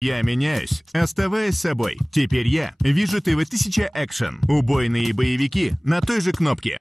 Я меняюсь, оставаясь собой. Теперь я вижу ТВ-1000 Action. Убойные боевики на той же кнопке.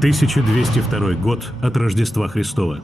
Тысяча двести второй год от Рождества Христова.